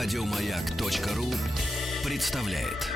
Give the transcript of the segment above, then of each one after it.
Радиомаяк.ру представляет.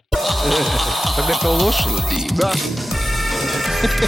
Так это лошадь? Да.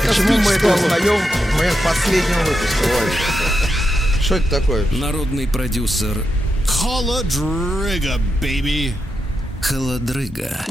Почему мы это узнаем в момент последнего выпуска, Владик? Что это такое? Народный продюсер Холодрыга, baby. Холодрыга.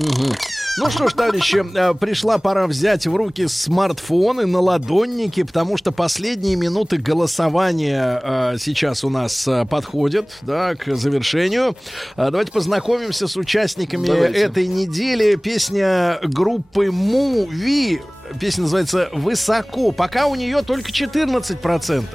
Ну что ж, товарищи, э, пришла пора взять в руки смартфоны, наладонники, потому что последние минуты голосования э, сейчас у нас э, подходят да, к завершению. Э, Давайте познакомимся с участниками Давайте. этой недели. Песня группы Муви. Песня называется «Высоко». Пока у нее только 14%.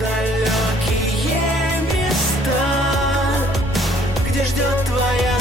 далекие места, где ждет твоя.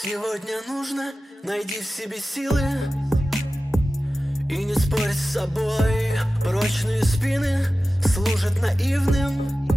Сегодня нужно найди в себе силы и не спорь с собой. Прочные спины служат наивным.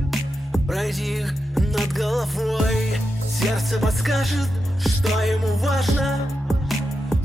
Пройди их над головой. Сердце подскажет, что ему важно.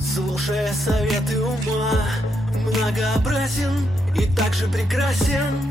Слушая советы ума, многообразен и также прекрасен.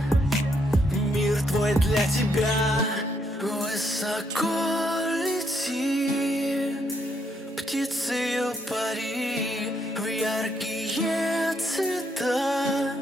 Мир твой для тебя Высоко Птицею пари В яркие цвета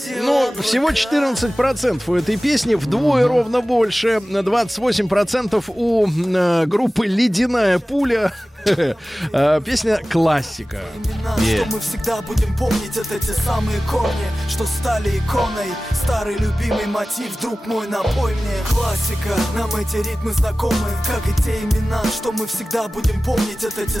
Ну, всего 14% у этой песни, вдвое ровно больше. 28% у э, группы «Ледяная пуля». Э, Песня классика. Имена, что мы всегда будем помнить Это те самые корни, что стали иконой. Старый любимый мотив, друг мой, напой мне Классика, нам эти ритмы знакомы Как и те имена, что мы всегда будем помнить Это те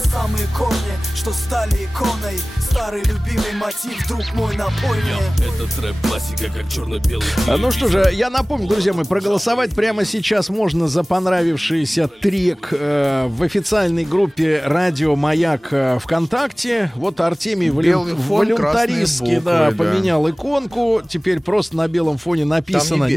самые корни, что стали иконой. Старый любимый мотив, друг мой, напой мне Это трэп классика, как черно-белый А, Ну что же, я напомню, друзья мои, проголосовать прямо сейчас можно за понравившийся трек э, в официальной группе «Радио Маяк» э, ВКонтакте. Вот Артемий волю- Белый фон, волюнтаристски красные да, буквы, да. поменял иконку. Теперь просто на белом фоне написано, Там не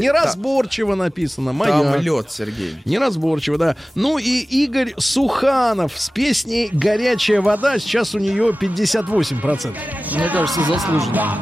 неразборчиво написано, Там «Маяк». лед, Сергей. Неразборчиво, да. Ну и Игорь Суханов с песней «Горячая вода». Сейчас у нее 58%. Мне кажется, заслуженно.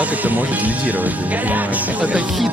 Как это может лидировать? я не понимаю. Это хит.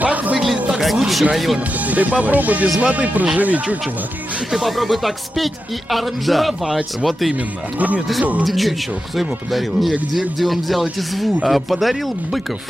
Так выглядит, так каких звучит районах хит. Ты хит, попробуй без воды проживи, чучело. Ты попробуй так спеть и Да, аранжировать. вот именно. Откуда него это слово? Где- Чучело. Кто ему подарил? Не, где, где он взял эти звуки? А, подарил Быков.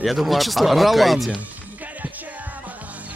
Я думал, Вячеслав. Ролан.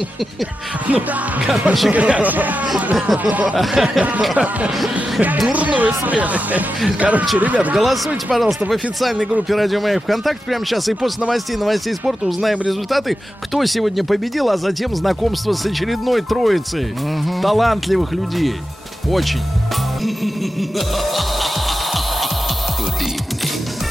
Ракайте. Короче говоря, Дурной смех. короче, ребят, голосуйте, пожалуйста, в официальной группе Радио Маяк ВКонтакте прямо сейчас. И после новостей, новостей спорта узнаем результаты, кто сегодня победил, а затем знакомство с очередной троицей талантливых людей. Очень.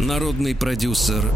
Народный продюсер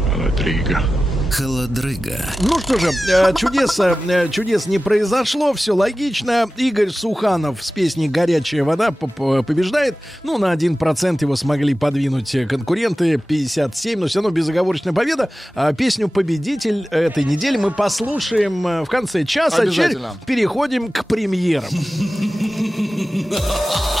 Холодрыга. Ну что же, э, чудеса, э, чудес не произошло, все логично. Игорь Суханов с песней «Горячая вода» побеждает. Ну, на 1% его смогли подвинуть э, конкуренты, 57, но все равно безоговорочная победа. А песню «Победитель» этой недели мы послушаем э, в конце часа. Теперь Обязательно. переходим к премьерам.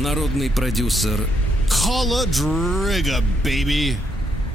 Народный продюсер Холодрыга, baby.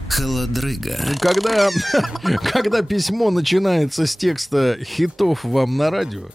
Холодрыга. Когда, когда письмо начинается с текста «Хитов вам на радио»,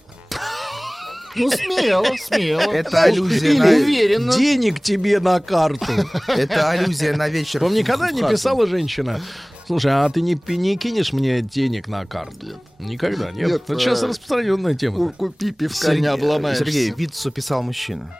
Ну, смело, смело. Это аллюзия Или на... уверенно. денег тебе на карту. Это аллюзия на вечер. Вам никогда не писала женщина? Слушай, а ты не, не кинешь мне денег на карту? Никогда, нет. Нет, Это сейчас э, распространенная тема. Купи пивка, не Сергей, обломаешься. Сергей, Вицу писал мужчина.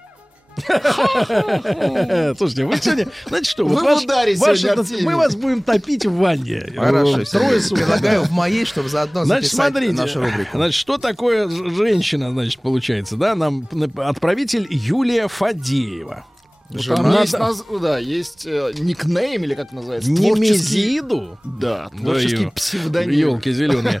Слушайте, вы сегодня, знаете что, Вы вот ваш- ударе ваш сегодня, этот- Артемий. мы вас будем топить в ванне. Хорошо, Э, Трое. Предлагаю в моей, чтобы заодно Значит, записать смотрите, нашу рубрику. значит, что такое женщина, значит, получается, да? Нам отправитель Юлия Фадеева. Ну, Жена. Там есть, наз- да, есть э, никнейм, или как называется? Немезиду? Да, Да творческий ё- псевдоним. Елки зеленые.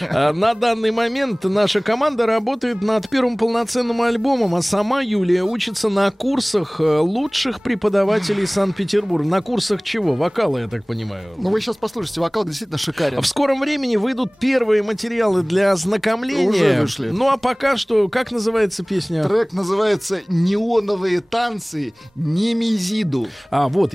А, На данный момент наша команда работает над первым полноценным альбомом, а сама Юлия учится на курсах э, лучших преподавателей Санкт-Петербурга. На курсах чего? Вокала, я так понимаю. Ну, вы сейчас послушайте, вокал действительно шикарен. В скором времени выйдут первые материалы для ознакомления. Уже вышли. Ну а пока что, как называется песня? Трек называется «Неоновые танцы Немезиду». А, вот,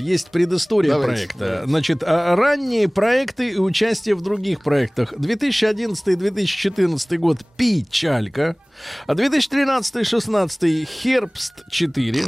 есть предыстория Давайте, проекта. давайте. Значит, а, ранние проекты и участие в других проектах. 2011-2014 год «Печалька». А 2013-2016 «Хербст 4».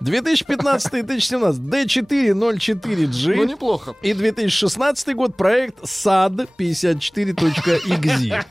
2015-2017 D404G. Ну, неплохо. И 2016 год проект SAD54.exe.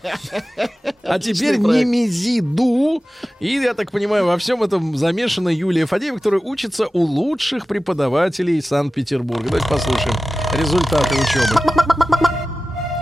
А теперь. Немезиду. И, я так понимаю, во всем этом замешана Юлия Фадеева, которая учится у лучших преподавателей Санкт-Петербурга. Давайте послушаем результаты учебы.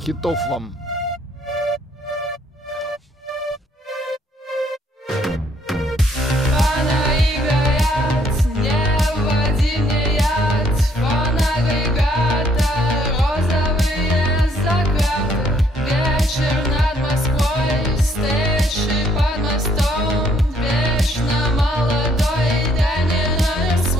Хитов вам.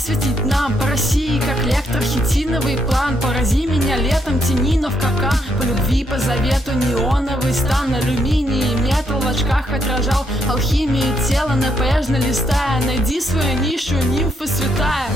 Спектр просветить нам По России, как лектор, хитиновый план. Порази меня летом, тяни, но в капкан По любви, по завету, неоновый стан Алюминий, металл в очках отражал Алхимию тела, напряжно листая Найди свою нишу, нимфа святая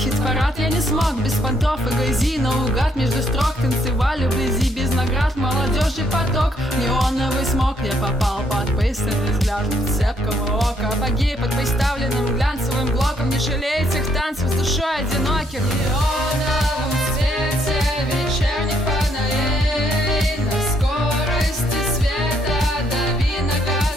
хит-парад Я не смог без понтов и грязи Наугад между строк танцевали вблизи Без наград. Молодежи поток Неоновый смог. Я попал под пристальный взгляд Цепкого ока. Погиб под представленным глянцевым глоком Не жалеет всех танцев с душой одиноких. Неоновом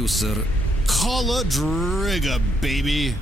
продюсер Холодрыга, baby.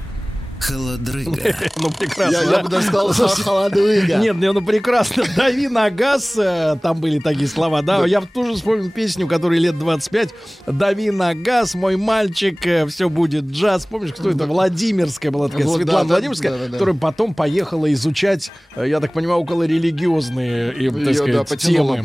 Холодрыга. Ну, прекрасно. Я, да? я бы даже сказал, холодыга. Нет, не, ну прекрасно. Дави на газ. э, Там были такие слова. Да, я тоже вспомнил песню, которой лет 25. Дави на газ, мой мальчик, все будет джаз. Помнишь, кто это? Владимирская была такая, Светлана Владимирская, которая потом поехала изучать, э, я так понимаю, около религиозные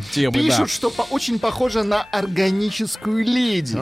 темы. Пишут, что очень похоже на органическую леди.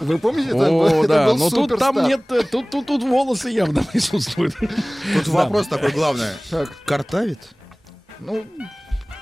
Вы помните, О, да, но тут там нет, э, тут, тут, тут волосы явно присутствуют. Тут вопрос такой главный. Так. Картавит? Ну,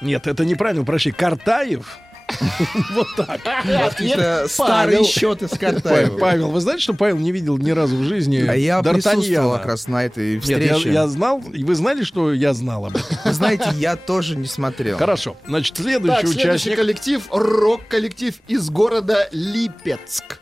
Нет, это неправильно, прощай. Картаев. Вот так. Какие-то старые счеты с Павел, Картаевым. Павел, вы знаете, что Павел не видел ни разу в жизни А я присутствовал как раз на этой Нет, я, встрече. я знал, и вы знали, что я знал об этом. Вы знаете, я тоже не смотрел. Хорошо. Значит, следующий участник. коллектив, рок-коллектив из города Липецк.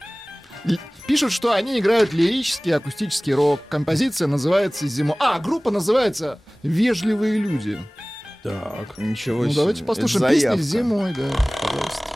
Пишут, что они играют лирический акустический рок. Композиция называется «Зима». А, группа называется «Вежливые люди». Так. Ничего ну, себе. давайте Это послушаем песни заявка. «Зимой», да, пожалуйста.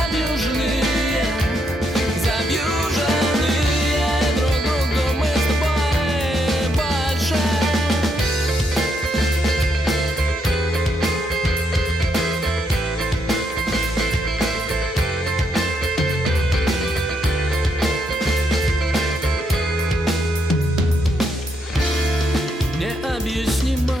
Необъяснимо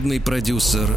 Народный продюсер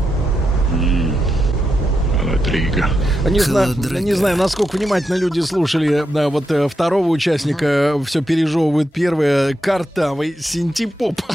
Не знаю, не знаю, насколько внимательно люди слушали. да, вот э, второго участника все пережевывает первое. Картавый синтепоп.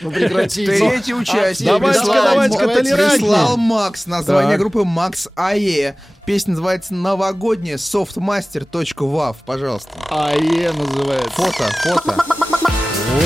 Ну прекратите. Третий участник. давайте-ка, прислал- давайте-ка. Прислал Макс. Название группы Макс АЕ. Песня называется «Новогодняя softmaster.wav». Пожалуйста. АЕ называется. Фото, фото.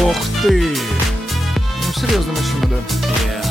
Ох ты! Серьезно, мужчина, да. Ты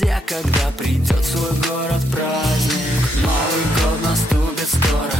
друзья, когда придет свой город праздник. Новый год наступит скоро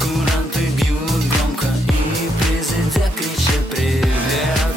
Куранты бьют громко И президент кричит привет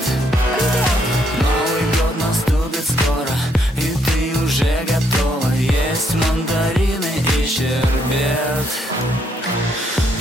Новый год наступит скоро И ты уже готова Есть мандарины и щербет.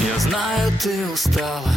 Я знаю, ты устала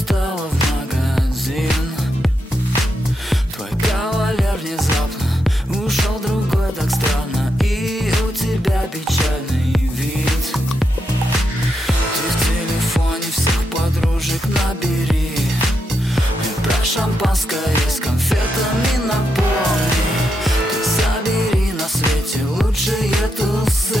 и с конфетами напомни Ты собери на свете лучшие тусы.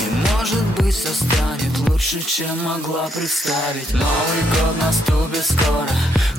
И может быть все станет лучше, чем могла представить. Новый год наступит скоро.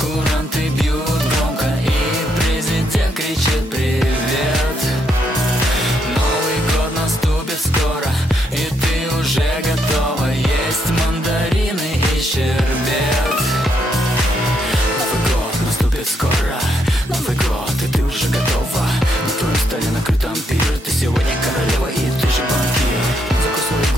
Куранты бьют громко И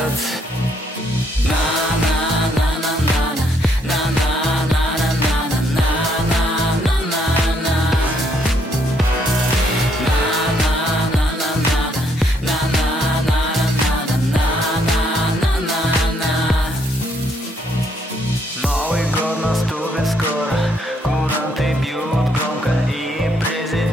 щербет Новый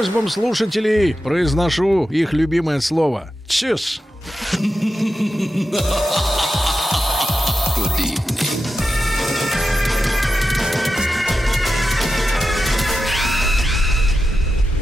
просьбам слушателей произношу их любимое слово. Чеш.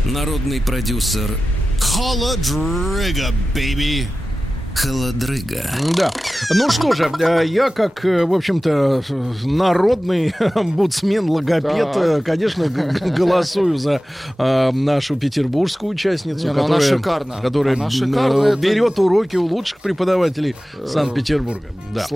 Народный продюсер Холодрыга, baby. Холодрыга. Да. Ну что же, э, я как, э, в общем-то, народный омбудсмен, логопед, э, конечно, голосую за нашу петербургскую участницу, Не, ну она которая, шикарна. которая Она шикарна, э, это- берет уроки у лучших преподавателей Санкт-Петербурга. Да.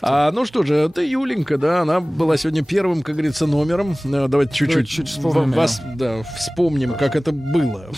А, ну что же, это Юленька, да, она была сегодня первым, как говорится, номером. Давайте чуть-чуть чуть вспомним вас, да, вспомним, как это было.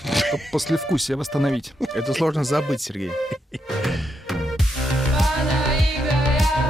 После вкусия восстановить. Это сложно забыть, Сергей.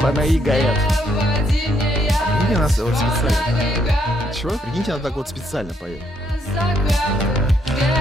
Понаигает. Прикиньте, нас вот специально. Чего? Прикиньте, она так вот специально поет.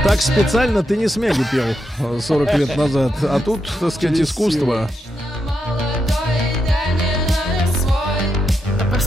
Так специально ты не смяги пел э, 40 лет назад, а тут, так сказать, искусство.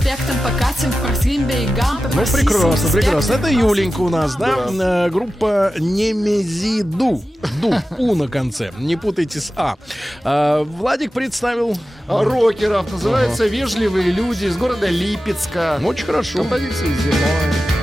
По проспектам покатим, по морским берегам, Ну, прекрасно, прекрасно. Это Юленька у нас, да? Э, Группа Немезиду. Ду, У на конце. Не путайте с А. А, Владик представил. А, Рокеров. Называется «Вежливые люди» из города Липецка. Очень хорошо. Композиция зимой.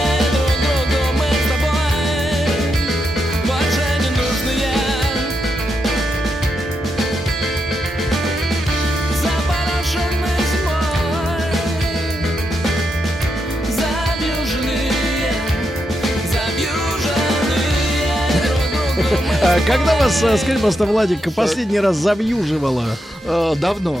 Когда вас, э, скажи, пожалуйста, Владик, последний раз завьюживало? Э, давно.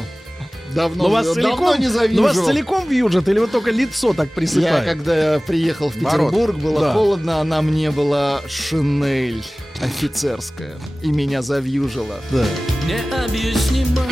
Давно. Но вас давно целиком, не но вас завижу. целиком вьюжат или вот только лицо так Я, присыпает? когда я приехал в. Петербург, было Да. холодно, она мне была шинель офицерская. И меня завьюжило. Да. необъяснимо,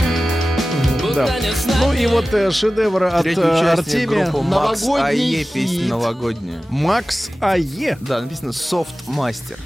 Да. Ну и вот э, шедевр от Третий э, Артемия. группы Макс Новогодний АЕ, песня новогодняя. Макс АЕ. Да, написано Soft Master.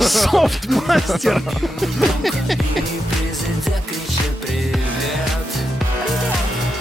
Софтмастер. Президент кричит привет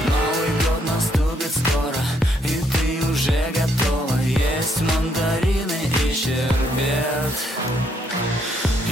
Новый год наступит скоро И ты уже готова есть мандарины и щербет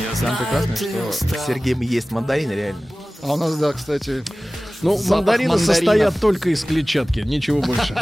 Я Самое прекрасное, что Сергеем есть мандарины реально. А у нас, да, кстати, Ну, мандарины мандаринов. состоят только из клетчатки, ничего больше.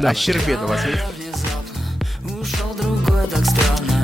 Да. А щербет у вас есть?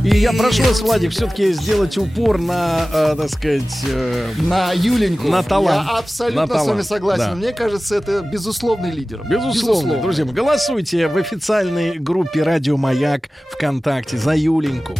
И я прошу вас, Владик, все-таки сделать упор на, э, так сказать, э, На Юленьку. На талант. Я абсолютно На с вами талант, согласен. да. Мне кажется, это безусловный лидер. Безусловно, друзья голосуйте в официальной группе Радио Маяк ВКонтакте за Юленьку.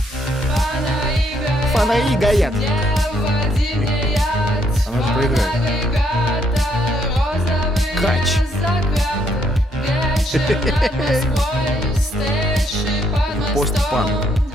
Фанаи Гаят. Она же проиграет. Кач. Постпанк.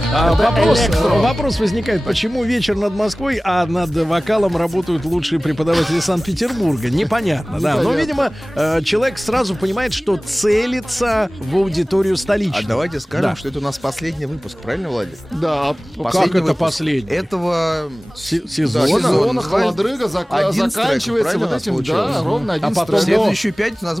А, вопрос, электро. вопрос возникает, почему вечер над Москвой, а над вокалом работают лучшие преподаватели Санкт-Петербурга? Непонятно, да. Но, видимо, э, человек сразу понимает, что целится в аудиторию столичную. А давайте скажем, Да. что это у нас последний выпуск, правильно, Владик? Да, Последний это последний? Этого Се- Да, сезона. сезона холодрыга зак- заканчивается вот этим, получилось? да, ровно один А потом в следующую пятницу у нас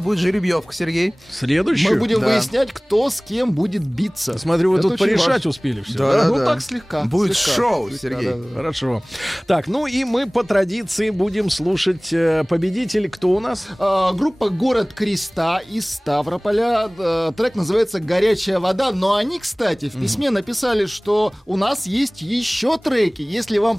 будет жеребьевка, Сергей. Следующий? Мы будем Да. выяснять, кто с кем будет биться. Смотрю, вы Это тут порешать важно. успели все. Да, ну да. так слегка. Будет слегка, шоу, слегка, Сергей. да, да. Хорошо. Так, ну и мы по традиции будем слушать э, победителей. Кто у нас? А, группа «Город Креста» из Ставрополя. Э, Трек называется «Горячая вода». Но они, кстати, в письме написали, что у нас есть еще треки. Если вам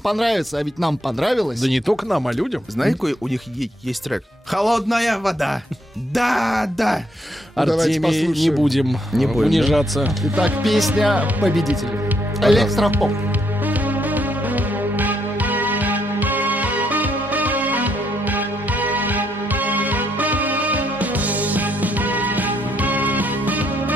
понравится, а ведь нам понравилось. Да не только нам, а людям. Знаете, какой у них есть трек? Холодная вода. Да, да. Ну, Артемий, не будем, Не будем, унижаться. Итак, песня победителей. Electropop. É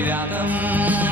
на